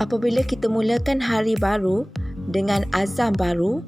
Apabila kita mulakan hari baru dengan azam baru,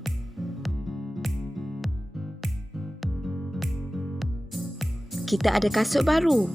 kita ada kasut baru.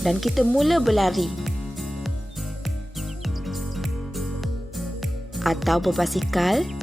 Dan kita mula berlari. Atau berbasikal.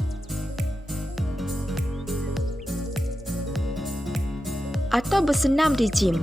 Atau bersenam di gym.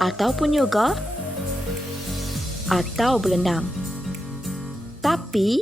Ataupun yoga. Atau berenang. Tapi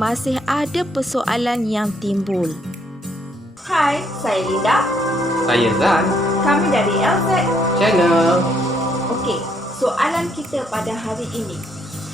masih ada persoalan yang timbul. Hai, saya Linda. Saya Zan, Kami dari LZ. channel. Okey, soalan kita pada hari ini.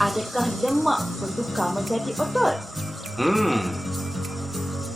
Adakah lemak bertukar menjadi otot? Hmm.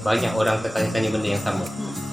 Banyak orang tertanya-tanya benda yang sama. Hmm.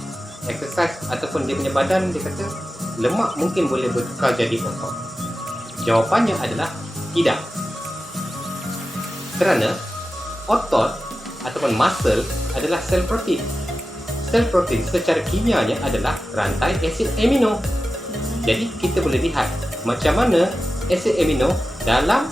Exercise ataupun dia punya badan dia kata lemak mungkin boleh bertukar jadi otot. Jawapannya adalah tidak. Kerana otot ataupun muscle adalah sel protein. Sel protein secara kimianya adalah rantai asid amino. Jadi kita boleh lihat macam mana asid amino dalam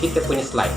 kita punya slide.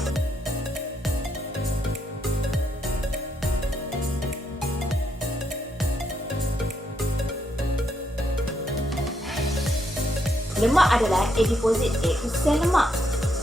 Lemak adalah adiposit iaitu sel lemak.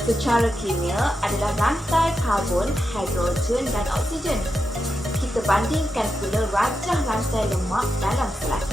Secara kimia adalah rantai karbon, hidrogen dan oksigen. Kita bandingkan pula rajah rantai lemak dalam slide.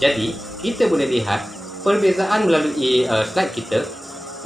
Jadi, kita boleh lihat perbezaan melalui uh, slide kita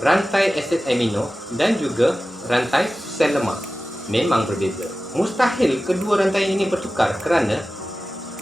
rantai asid amino dan juga rantai sel lemak memang berbeza. Mustahil kedua rantai ini bertukar kerana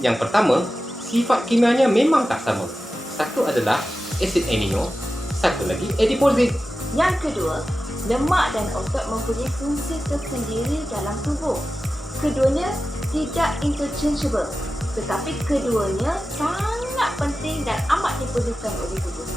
yang pertama, sifat kimianya memang tak sama. Satu adalah asid amino, satu lagi adiposit. Yang kedua, lemak dan otot mempunyai fungsi tersendiri dalam tubuh. Keduanya tidak interchangeable, tetapi keduanya sangat penting dan amat diperlukan oleh tubuh.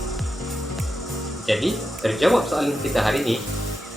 Jadi, terjawab soalan kita hari ini,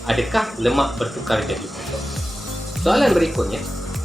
adakah lemak bertukar jadi otot? Soalan berikutnya,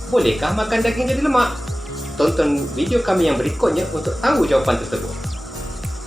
bolehkah makan daging jadi lemak? Tonton video kami yang berikutnya untuk tahu jawapan tersebut.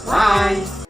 Bye!